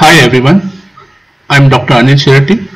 Hi everyone, I am Dr. Anil Shirahatti,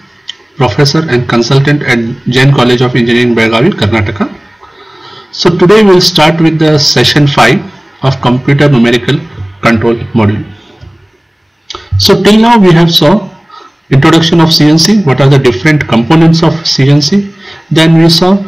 Professor and Consultant at Jain College of Engineering, Belgavi, Karnataka. So today we'll start with the session 5 of Computer Numerical Control module. So till now we have saw introduction of CNC, what are the different components of CNC, then we saw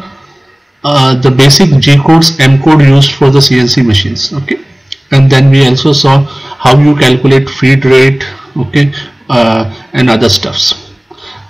uh, the basic G codes, M code used for the CNC machines, okay, and then we also saw how you calculate feed rate, okay, uh, and other stuffs.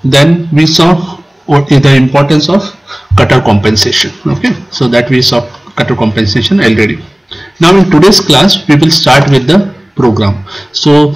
Then we saw what is the importance of cutter compensation, okay, so that we saw cutter compensation already. Now in today's class we will start with the program. So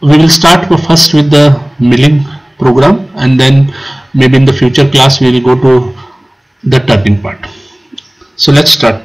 we will start first with the milling program and then maybe in the future class we will go to the turning part. So let's start.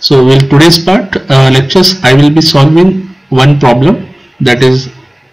So in today's part uh, lectures I will be solving one problem that is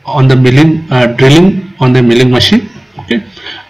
on the milling uh, drilling on the milling machine okay?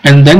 And then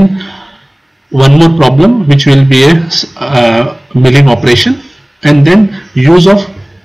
one more problem which will be a uh, milling operation and then use of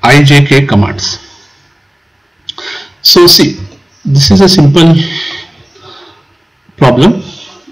IJK commands. So see this is a simple problem.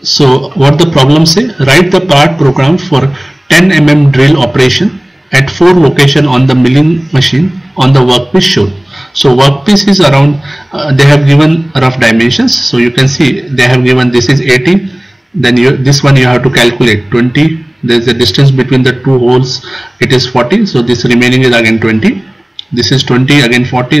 So what the problem say? Write the part program for 10 mm drill operation at four location on the milling machine on the workpiece shown so workpiece is around uh, they have given rough dimensions. So you can see they have given this is 80 then you this one you have to calculate 20 there is a distance between the two holes. It is 40 so this remaining is again 20 this is 20 again 40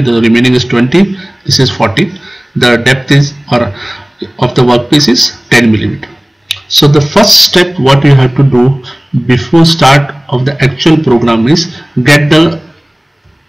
the remaining is 20 this is 40 the depth is or of the workpiece is 10 millimeter. So the first step what you have to do before start of the actual program is get the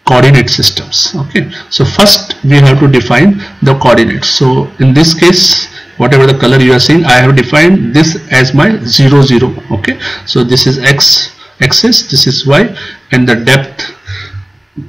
coordinate systems okay? So first we have to define the coordinates. So in this case whatever the color you are seeing I have defined this as my 0 0 okay? So this is x axis this is y and the depth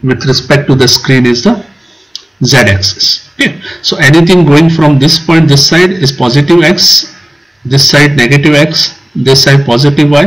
with respect to the screen is the z axis okay? So anything going from this point this side is positive x this side negative x this side positive y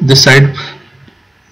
this side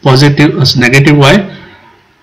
positive uh, negative y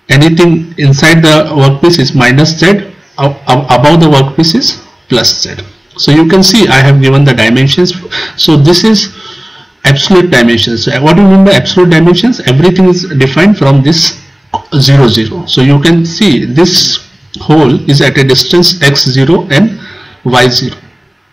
anything inside the workpiece is minus z above the workpiece is plus z. So you can see I have given the dimensions. So this is absolute dimensions. So what do you mean by absolute dimensions? Everything is defined from this 0 0 so you can see this hole is at a distance x0 and y0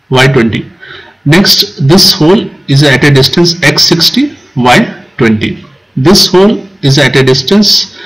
y20 next this hole is at a distance x60 y20 this hole is at a distance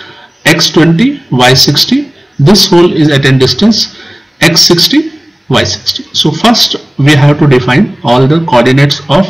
x20 y60 this hole is at a distance x60 y60 so first we have to define all the coordinates of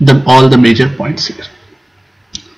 the all the major points here.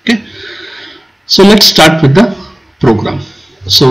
Okay. So let's start with the program. So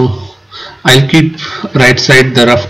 I'll keep right side the rough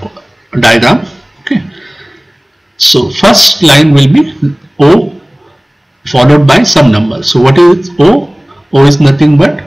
diagram. Okay. So first line will be O followed by some number so what is O? O is nothing but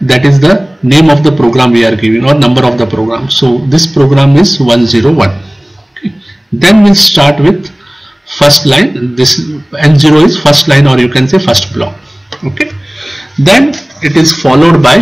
that is the name of the program we are giving or number of the program. So this program is 101 okay. then we'll start with first line. This n0 is first line or you can say first block. Okay. Then it is followed by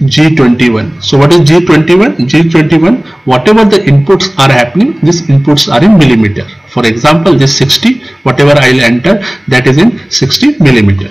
G21 so what is G21 G21 whatever the inputs are happening these inputs are in millimeter. For example this 60 whatever I'll enter that is in 60 millimeter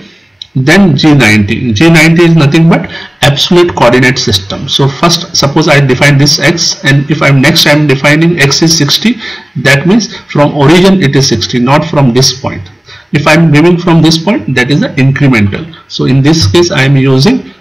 then G90 G90 is nothing but absolute coordinate system. So first suppose I define this X and if I'm next I'm defining X is 60 that means from origin it is 60 not from this point. If I'm giving from this point that is the incremental. So in this case I am using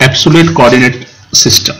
absolute coordinate system.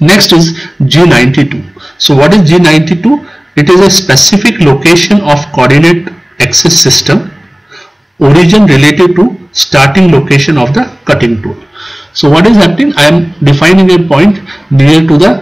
Next is G92 so what is G92 it is a specific location of coordinate axis system origin related to starting location of the cutting tool. So what is happening? I am defining a point near to the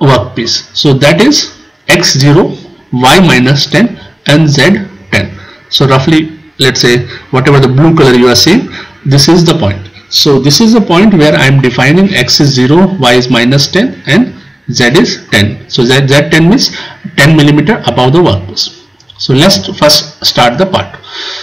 workpiece. So that is x0 y minus 10 and z 10 so roughly let's say whatever the blue color you are seeing this is the point. So this is the point where I am defining x is 0, y is minus 10 and z is 10. So z, z10 means 10 millimeter above the workpiece. So let's first start the part.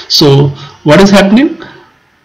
So what is happening?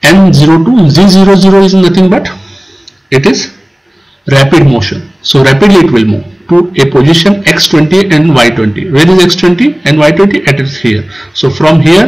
N02 G00 is nothing but it is rapid motion. So rapidly it will move. to a position x20 and y20 where is x20 and y20 it is here so from here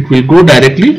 it will go directly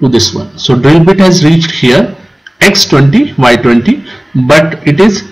to this one so drill bit has reached here x20 y20 but it is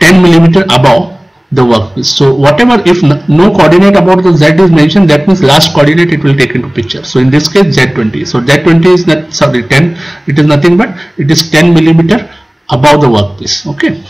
10 millimeter above the workpiece. So whatever if no coordinate about the z is mentioned that means last coordinate it will take into picture. So in this case z20. So z20 is not sorry 10 it is nothing but it is 10 millimeter above the workpiece. Okay.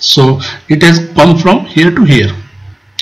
So it has come from here to here.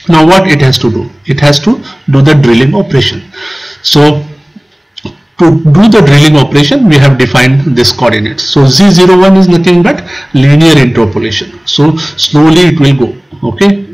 Now what it has to do? It has to do the drilling operation. So to do the drilling operation we have defined this coordinates. So g01 is nothing but linear interpolation. So slowly it will go okay?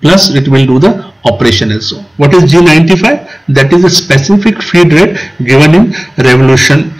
Plus it will do the operation also. What is g95 that is a specific feed rate given in revolution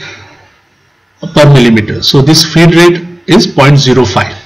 per millimeter. So this feed rate is 0.05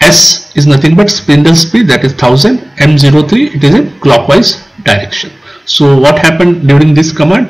s is nothing but spindle speed that is 1000 m03 it is in clockwise direction. So what happened during this command?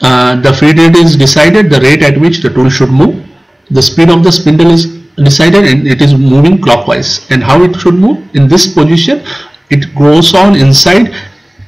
Uh, the feed rate is decided the rate at which the tool should move. The speed of the spindle is decided and it is moving clockwise. And how it should move? In this position it goes on inside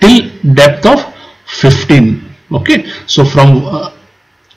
till depth of 15 okay? So from uh,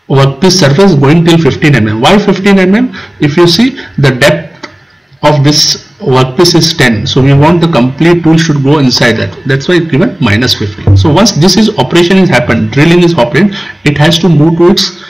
workpiece surface going till 15 mm. Why 15 mm? If you see the depth of this workpiece is 10 so we want the complete tool should go inside that. That's why it's given minus 15 so once this is operation is happened drilling is happened it has to move to its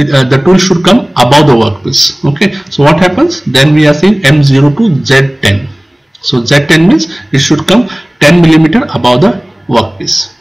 it, uh, the tool should come above the workpiece. Okay? So what happens? Then we are saying m0 to z10 so z10 means it should come 10 millimeter above the workpiece.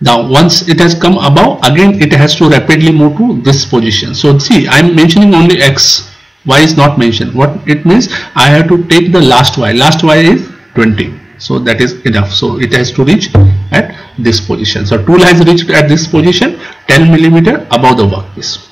Now once it has come above again it has to rapidly move to this position. So see i am mentioning only x. Y is not mentioned. What it means i have to take the last y. Last y is 20 so that is enough. So it has to reach at this position. So tool has reached at this position 10 millimeter above the workpiece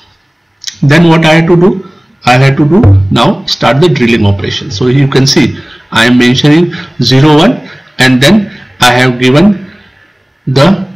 then what I had to do? I had to do now start the drilling operation. So you can see I am mentioning 01 and then I have given the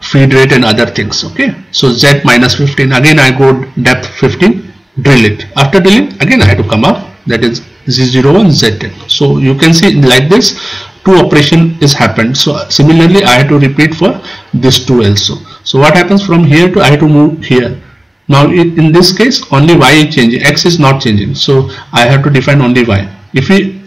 feed rate and other things okay? So z minus 15 again I go depth 15 drill it. After drilling again I have to come up that is z01 z10 so you can see like this two operation is happened. So similarly I have to repeat for this two also. So what happens from here to I have to move here now in this case only y is changing. X is not changing. So I have to define only y. If we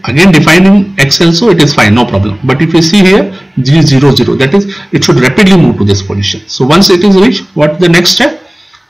again defining x also it is fine no problem. But if you see here g00 that is it should rapidly move to this position. So once it is reached what the next step?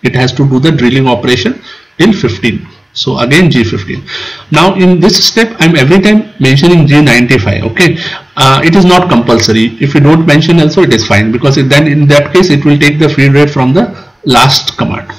It has to do the drilling operation till 15 so again g15 now in this step i'm every time mentioning g95 okay? Uh, it is not compulsory. If you don't mention also it is fine. Because then in that case it will take the feed rate from the last command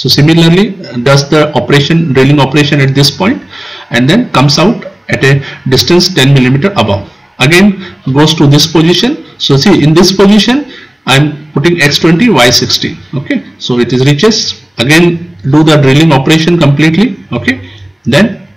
so similarly uh, does the operation drilling operation at this point and then comes out at a distance 10 millimeter above. Again goes to this position. So see in this position I'm putting x20 y60 okay? So it is reaches again do the drilling operation completely okay? Then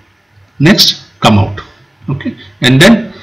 next come out okay? And then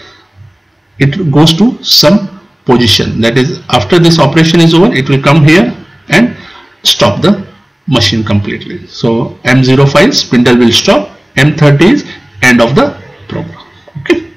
it goes to some position. That is after this operation is over it will come here and stop the machine completely. So M05 spindle will stop, M30 is end of the program. Okay.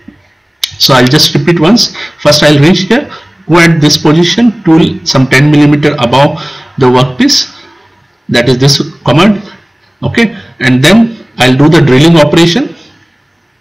So I'll just repeat once. First I'll reach here, go at this position, tool some 10 millimeter above the workpiece. That is this command. Okay. And then I'll do the drilling operation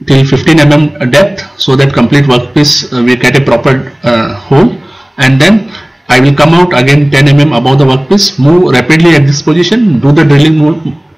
till 15 mm depth so that complete workpiece uh, we get a proper uh, hole and then I will come out again 10 mm above the workpiece, move rapidly at this position, do the drilling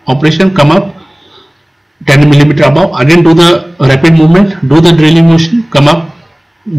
operation, come up 10 millimeter above, again do the rapid movement, do the drilling motion, come up,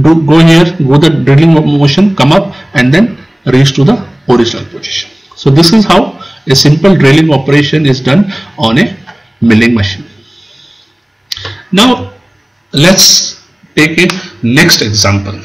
do go here, go the drilling motion, come up and then reach to the original position. So this is how a simple drilling operation is done on a milling machine. Now let's take a next example.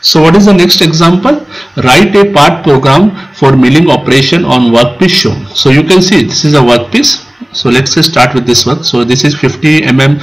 So what is the next example? Write a part program for milling operation on workpiece shown. So you can see this is a workpiece. So let's start with this one. So this is 50 mm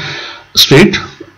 straight.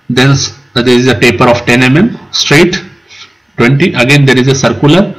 Then there is a taper of 10 mm straight 20. Again there is a circular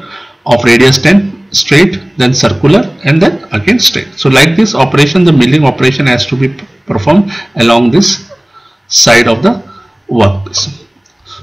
of radius 10 straight then circular and then again straight. So like this operation the milling operation has to be performed along this side of the workpiece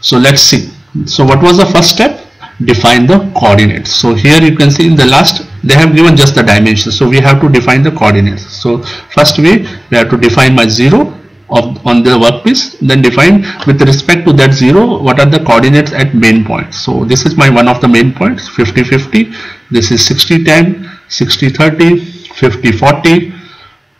so let's see so what was the first step define the coordinates. So here you can see in the last they have given just the dimensions. So we have to define the coordinates. So first we we have to define my zero of on the workpiece then define with respect to that zero what are the coordinates at main point. So this is my one of the main points 50 50 this is 60 10 60 30 50 40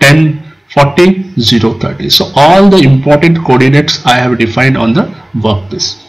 10 40 0 30 so all the important coordinates I have defined on the workpiece.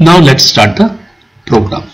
Now let's start the program.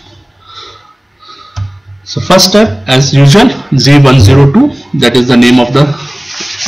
So first step as usual z102 that is the name of the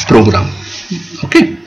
program. Okay.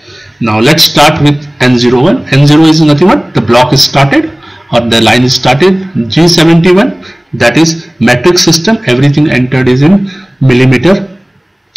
Now let's start with n01 n0 is nothing but the block is started or the line is started g71 that is metric system everything entered is in millimeter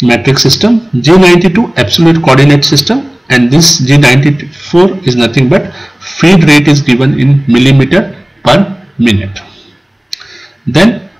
metric system g92 absolute coordinate system and this g94 is nothing but feed rate is given in millimeter per minute. Then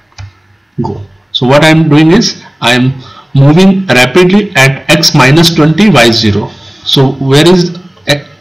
go. So what I am doing is I am moving rapidly at x minus 20 y0 so where is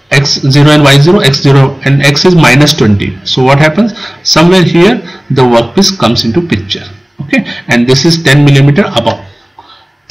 x0 and y0 x0 and x is minus 20 so what happens? Somewhere here the workpiece comes into picture. Okay? And this is 10 millimeter above.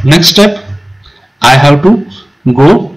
Next step I have to go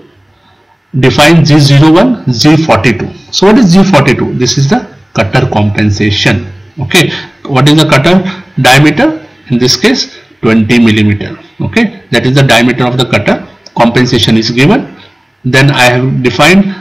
define G01 G42 so what is G42 this is the cutter compensation. Okay? What is the cutter? Diameter in this case 20 millimeter. Okay? That is the diameter of the cutter. Compensation is given. Then I have defined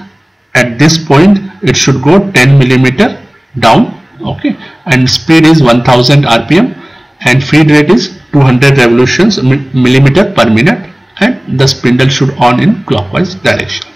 at this point it should go 10 millimeter down. Okay? And speed is 1000 rpm and feed rate is 200 revolutions millimeter per minute. And the spindle should on in clockwise direction.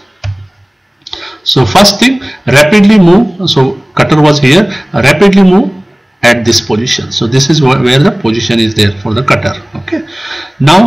So first thing rapidly move. So cutter was here rapidly move at this position. So this is where the position is there for the cutter okay. Now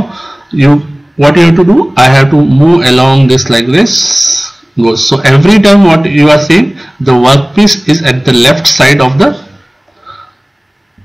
you what you have to do? I have to move along this like this goes so every time what you are saying the workpiece is at the left side of the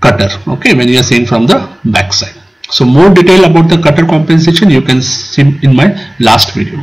cutter okay when you are seeing from the back side. So more detail about the cutter compensation you can see in my last video.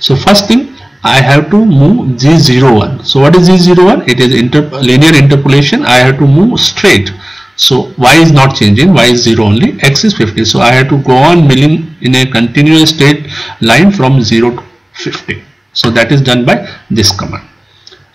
So first thing I have to move G01 so what is G01 it is inter linear interpolation I have to move straight so y is not changing, y is 0 only, x is 50. So I have to go on milling in a continuous straight line from 0 to 50. So that is done by this command.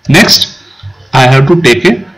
Next, I have to take a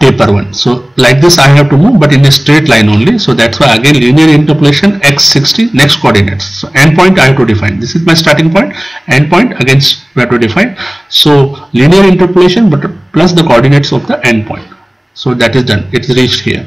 taper one. So like this I have to move but in a straight line only. So that's why again linear interpolation x60 next coordinates. So endpoint I have to define. This is my starting point. Endpoint again we have to define. So linear interpolation but plus the coordinates of the endpoint so that is done it's reached here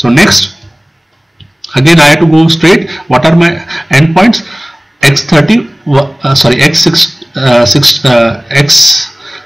so next again I have to go straight what are my endpoints x30 uh, sorry x6 uh, 6 uh,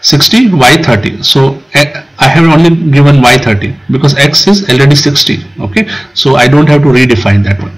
x60 y30 so uh, I have only given y30 because x is already 60 okay? So I don't have to redefine that one.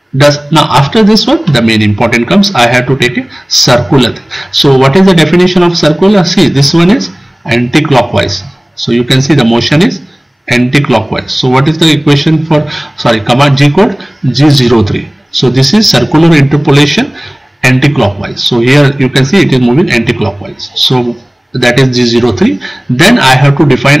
Does now after this one the main important comes I have to take a circular so what is the definition of circular? See this one is anti-clockwise. So you can see the motion is anti-clockwise. So what is the equation for sorry command G code? G03. So this is circular interpolation anti-clockwise. So here you can see it is moving anti-clockwise. So that is G03. Then I have to define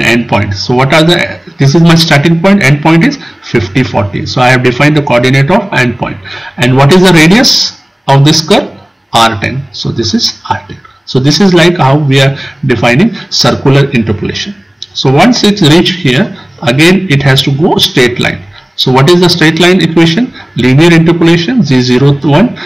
endpoint. So what are the this is my starting point endpoint is 50 40. So I have defined the coordinate of endpoint. And what is the radius of this curve? R10. So this is R10. So this is like how we are defining circular interpolation. So once it's reached here, again it has to go straight line. So what is the straight line equation? Linear interpolation g01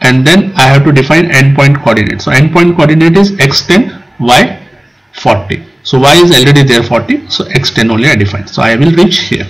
and then I have to define endpoint coordinate. So endpoint coordinate is x10, y40. So y is already there 40, so x10 only I define. So I will reach here.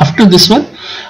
After this one,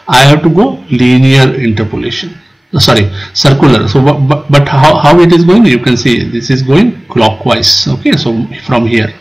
I have to go linear interpolation uh, sorry circular so but, but how, how it is going you can see this is going clockwise okay so from here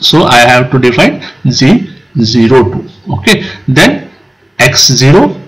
so I have to define g02 okay then x0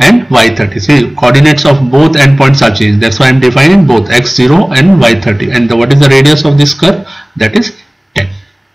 and y30 see coordinates of both endpoints are changed. That's why I'm defining both x0 and y30 and the, what is the radius of this curve? That is 10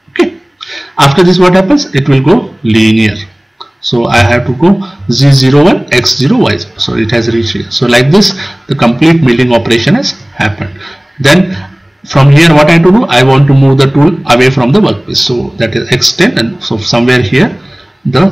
okay. After this what happens? It will go linear. So I have to go G01 X0 Y0 so it has reached here. So like this the complete milling operation has happened. Then from here what I have to do? I want to move the tool away from the workpiece. So that is x10 and so somewhere here the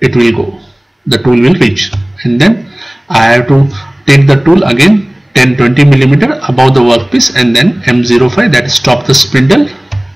it will go the tool will reach. And then I have to take the tool again 10 20 millimeter above the workpiece and then M05 that is stop the spindle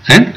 and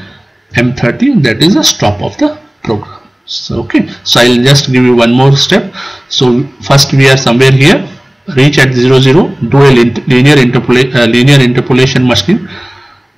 M30 that is the stop of the program. So okay. So I'll just give you one more step. So first we are somewhere here. Reach at 0 0 do a linear interpolation uh, linear interpolation machining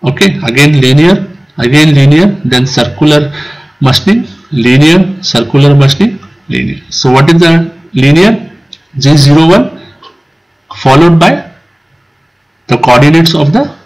okay. Again linear. Again linear. Then circular machining linear circular machining linear. So what is the linear? G01 followed by the coordinates of the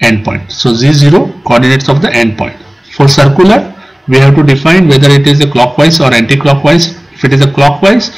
endpoint. So z0 coordinates of the endpoint. For circular we have to define whether it is a clockwise or anti-clockwise. If it is a clockwise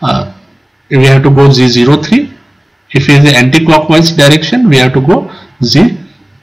uh, we have to go G03 if it is the anti-clockwise direction we have to go Z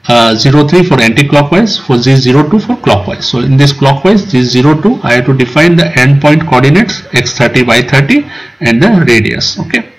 uh, 03 for anti-clockwise for G02 for clockwise. So in this clockwise G02 I have to define the endpoint coordinates x30 y30 and the radius okay?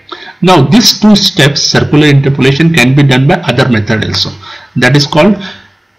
Now these two steps circular interpolation can be done by other method also. That is called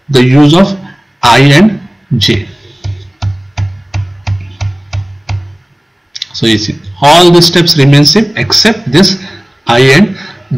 the use of I and J. So you see all the steps remain same except this i and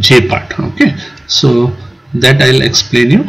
j part okay? So that i'll explain you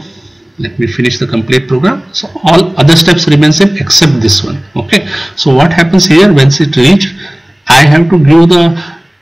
let me finish the complete program. So all other steps remain same except this one. Okay? So what happens here once it reach i have to give the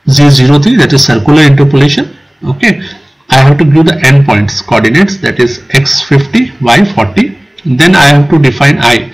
g03 that is circular interpolation. Okay? I have to give the endpoints coordinates that is x50 y40 then i have to define i.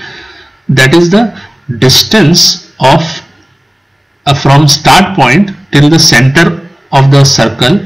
That is the distance of uh, from start point till the center of the circle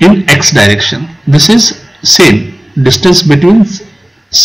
in x direction. This is same distance between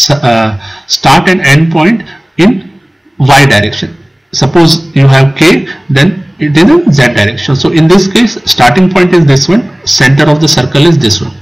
uh, start and end point in y direction. Suppose you have k then it is in z direction. So in this case starting point is this one center of the circle is this one.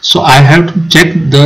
So I have to check the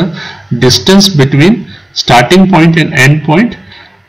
distance between starting point and end point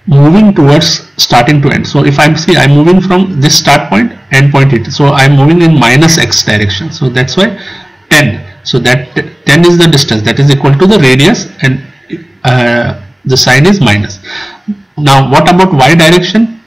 moving towards starting to end. So if I'm see I'm moving from this start point end point it. So I'm moving in minus x direction. So that's why 10. So that 10 is the distance that is equal to the radius and uh, the sign is minus. Now what about y direction?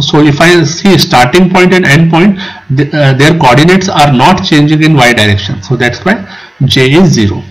So if I see starting point and end point, the, uh, their coordinates are not changing in y direction. So that's why j is 0.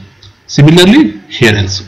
Similarly here also.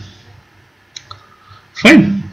Fine.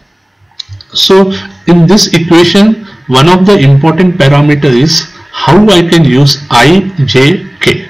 So in this equation, one of the important parameter is how I can use I, J, K.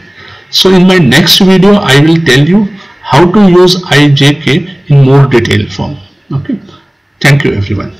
So in my next video, I will tell you how to use I, J, K in more detailed form. Okay. Thank you everyone.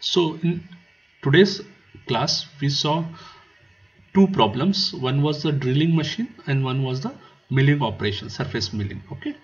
So in today's class, we saw two problems. One was the drilling machine and one was the milling operation, surface milling. Okay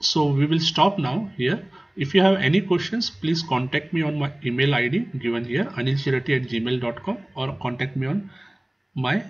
so we will stop now here if you have any questions please contact me on my email id given here anilchirati at gmail.com or contact me on my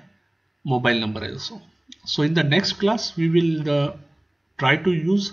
mobile number also so in the next class we will uh, try to use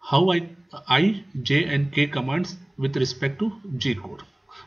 how I, I, J and K commands with respect to G code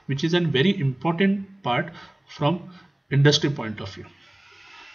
which is a very important part from industry point of view.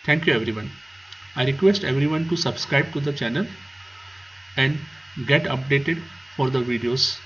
Thank you everyone. I request everyone to subscribe to the channel and get updated for the videos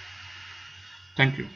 thank you